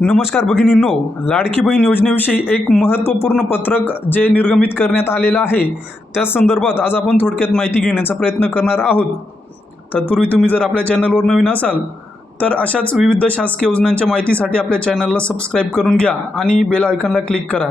नमस्कार भगिनींनो लाडकी बहीण योजनेविषयी एक महत्त्वपूर्ण पत्रक जे निर्गमित करण्यात आलेलं आहे त्या संदर्भात आज आपण थोडक्यात माहिती घेण्याचा प्रयत्न करणार आहोत. तत्पूर्वी तुम्ही जर आपल्या चॅनलवर नवीन असाल तर अशाच विविध शासकीय योजनांच्या माहितीसाठी आपल्या चॅनलला सबस्क्राईब करून घ्या आणि बेल आयकॉनला क्लिक करा.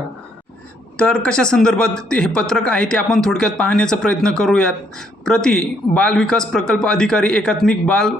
तर कशा संदर्भात ते हे पत्रक आहे ते आपण थोडक्यात पाहण्याचा प्रयत्न करूयात. प्रति बाल विकास प्रकल्प अधिकारी एकात्मिक बाल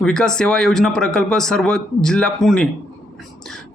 विकास सेवा योजना प्रकल्प सर्व जिल्हा पुणे.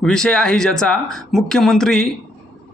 विषय आहे ज्याचा. मुख्यमंत्री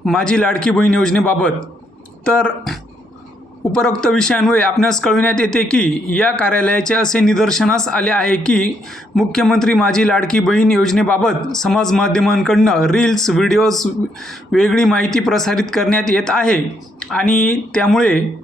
माझी लाडकी बहीण योजनेबाबत. तर उपरोक्त विषयान्वये आपणास कळविण्यात येते की या कार्यालयाचे असे निदर्शनास आले आहे की मुख्यमंत्री माझी लाडकी बहीण योजनेबाबत समाज माध्यमांकडनं रील्स व्हिडिओज वेगळी माहिती प्रसारित करण्यात येत आहे. आणि त्यामुळे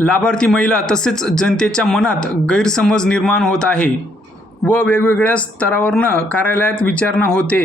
लाभार्थी महिला तसेच जनतेच्या मनात गैरसमज निर्माण होत आहे. व वेगवेगळ्या स्तरावरनं कार्यालयात विचारणा होते.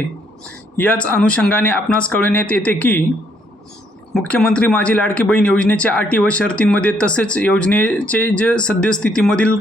याच अनुषंगाने आपणास कळविण्यात येते की मुख्यमंत्री माझी लाडकी बहीण योजनेच्या अटी व शर्तींमध्ये तसेच योजनेचे जे सद्यस्थितीमधील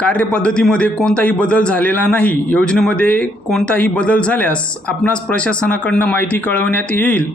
कार्यपद्धतीमध्ये कोणताही बदल झालेला नाही योजनेमध्ये कोणताही बदल झाल्यास आपणास प्रशासनाकडनं माहिती कळवण्यात येईल.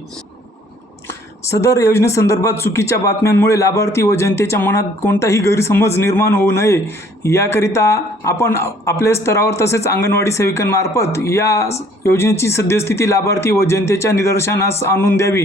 सदर योजनेसंदर्भात चुकीच्या बातम्यांमुळे लाभार्थी व जनतेच्या मनात कोणताही गैरसमज निर्माण होऊ नये. याकरिता आपण आपल्या स्तरावर तसेच अंगणवाडी सेविकांमार्फत या योजनेची सद्यस्थिती लाभार्थी व जनतेच्या निदर्शनास आणून द्यावी.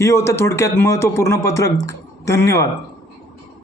ही होतं थोडक्यात महत्त्वपूर्ण पत्रक. धन्यवाद.